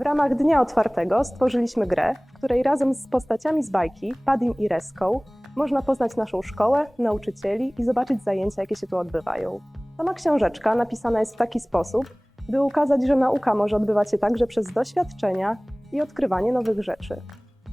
ramach Dnia Otwartego stworzyliśmy grę, w której razem z postaciami z bajki, Padim i Reską, można poznać naszą szkołę, nauczycieli i zobaczyć zajęcia, jakie się tu odbywają. Sama książeczka napisana jest w taki sposób, by ukazać, że nauka może odbywać się także przez doświadczenia i odkrywanie nowych rzeczy.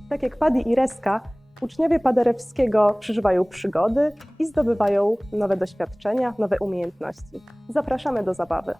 Tak jak Padi i Reska, uczniowie Paderewskiego przeżywają przygody i zdobywają nowe doświadczenia, nowe umiejętności. Zapraszamy do zabawy.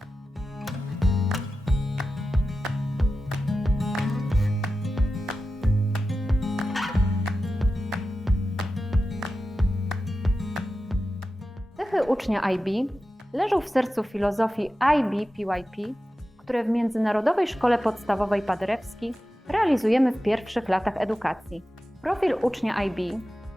Cechy ucznia IB leżą w sercu filozofii IB-PYP, które w Międzynarodowej Szkole Podstawowej Paderewski realizujemy w pierwszych latach edukacji. Profil ucznia IB,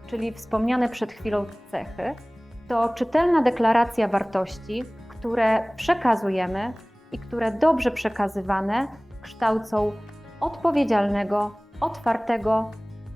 czyli wspomniane przed chwilą cechy, to czytelna deklaracja wartości, które przekazujemy i które dobrze przekazywane kształcą odpowiedzialnego, otwartego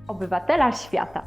obywatela świata.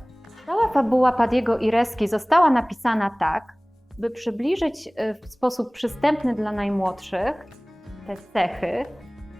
Cała fabuła Padiego i Reski została napisana tak, by przybliżyć y, w sposób przystępny dla najmłodszych te cechy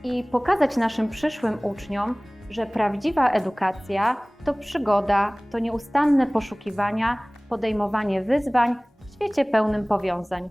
i pokazać naszym przyszłym uczniom, że prawdziwa edukacja to przygoda, to nieustanne poszukiwania, podejmowanie wyzwań w świecie pełnym powiązań.